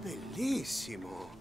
benissimo.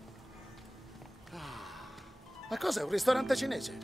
Ma cos'è, un ristorante cinese?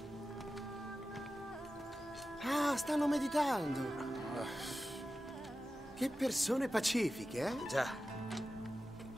Ah, stanno meditando. Che persone pacifiche, eh? Già.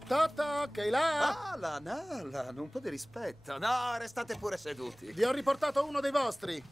Toto, che là? Alan, Alan, un po' di rispetto. No, restate pure seduti. Vi ho riportato uno dei vostri.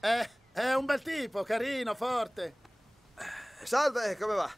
È, è un bel tipo, carino, forte. Salve, come va?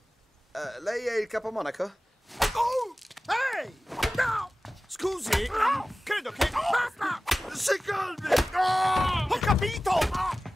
Eh, lei è il capomonaco? Oh! Ehi! No! Scusi, credo che... Basta! Si calmi! Ho capito!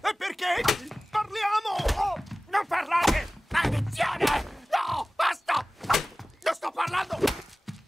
E perché? Parliamo! Non parlate! Maledizione! No! Basta! Non sto parlando!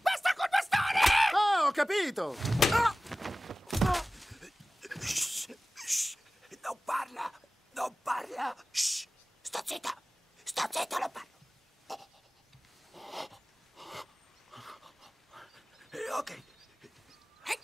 Basta col bastone! Ah, ho capito! Ah! Non parla! Non parla! Shh. Sto zitta! Sto zitta, non parlo! Eh, ok. È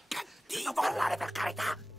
parlare per carità!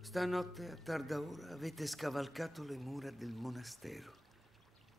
Stanotte a tarda ora avete scavalcato le mura del monastero,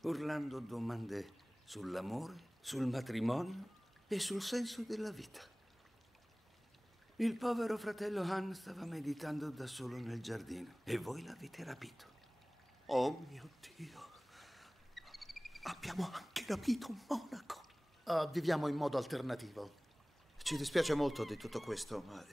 urlando domande sull'amore, sul matrimonio e sul senso della vita. Il povero fratello Han stava meditando da solo nel giardino e voi l'avete rapito. Oh mio Dio. Abbiamo anche rapito un monaco. Ah, viviamo in modo alternativo. Ci dispiace molto di tutto questo, ma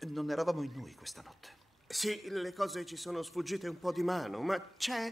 non eravamo in noi questa notte. Sì, le cose ci sono sfuggite un po' di mano, ma c'è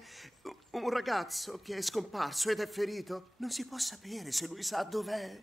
un ragazzo che è scomparso ed è ferito. Non si può sapere se lui sa dov'è.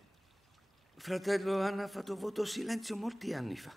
Fratello Han ha fatto voto silenzio molti anni fa.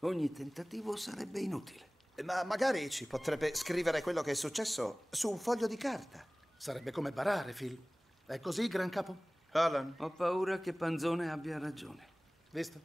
Ogni tentativo sarebbe inutile. Ma magari ci potrebbe scrivere quello che è successo su un foglio di carta. Sarebbe come barare, Phil. È così, gran capo? Alan. Ho paura che Panzone abbia ragione. Visto?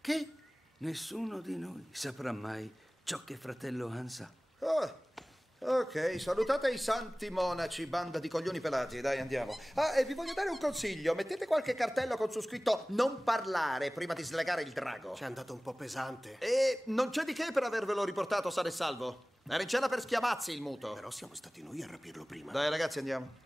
Che? Nessuno di noi saprà mai ciò che fratello Han sa. Oh, ok, salutate i santi monaci, banda di coglioni pelati, dai andiamo. Ah, e vi voglio dare un consiglio, mettete qualche cartello con su scritto non parlare prima di slegare il drago. Ci è andato un po' pesante. E non c'è di che per avervelo riportato sano e salvo. Era in cella per schiamazzi il muto. Però siamo stati noi a rapirlo prima. Dai ragazzi andiamo.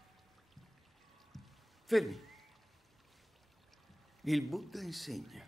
Fermi. Il Buddha insegna.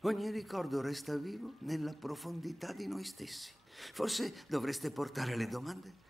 Ogni ricordo resta vivo nella profondità di noi stessi. Forse dovreste portare le domande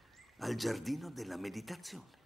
al giardino della meditazione.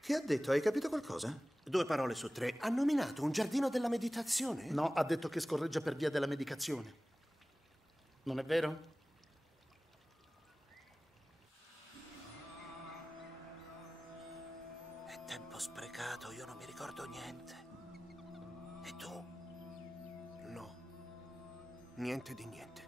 Che ha detto? Hai capito qualcosa? Due parole su tre. Ha nominato un giardino della meditazione? No, ha detto che scorreggia per via della medicazione. Non è vero? È tempo sprecato, io non mi ricordo niente. E tu? No. Niente di niente.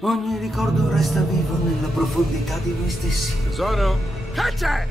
Ogni ricordo resta vivo nella profondità di noi stessi. Tesoro, Che c'è?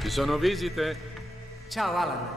ci sono visite? Ciao Alan.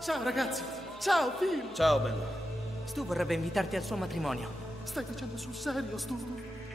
Ciao ragazzi. Ciao Phil. Ciao bello. Stu vorrebbe invitarti al suo matrimonio. Stai facendo sul serio, Stu?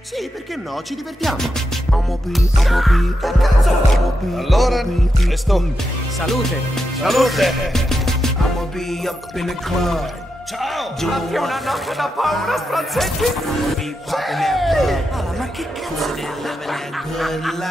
Sì, perché no? Ci divertiamo. Allora, presto. Salute! Salute. Ciao! Abbia una notte da paura, stronzetti! Alan, ma che cazzo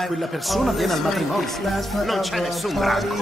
Quella persona viene al matrimonio. Non c'è nessun branco.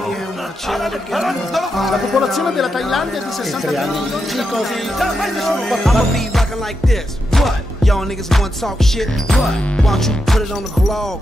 La popolazione della Thailandia è di 60 milioni di così. Può I'ma be rockin' like this. What? Y'all niggas wanna talk shit? What? Why don't you put it on the nigga?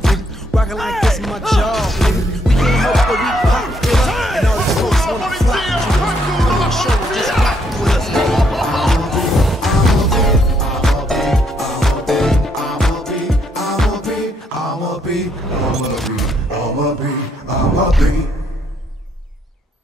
Rockin' like this is my job. We can't help but we pop it up. And all these folks wanna flop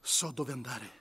So dove andare.